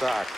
Tak,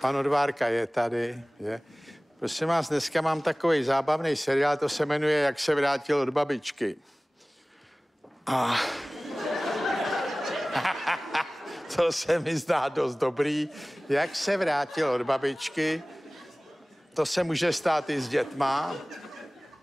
pan Odvárka je tady, je. Prosím vás, dneska mám takový zábavný seriál, to se jmenuje Jak se vrátil od babičky. A... to se mi zdá dost dobrý. Jak se vrátil od babičky, to se může stát i s dětma.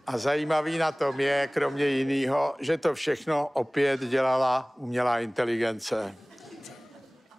A zajímavý na tom je, kromě jiného, že to všechno opět dělala umělá inteligence.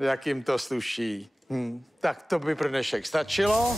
Jak jim to sluší. Hm. Tak to by pro dnešek stačilo.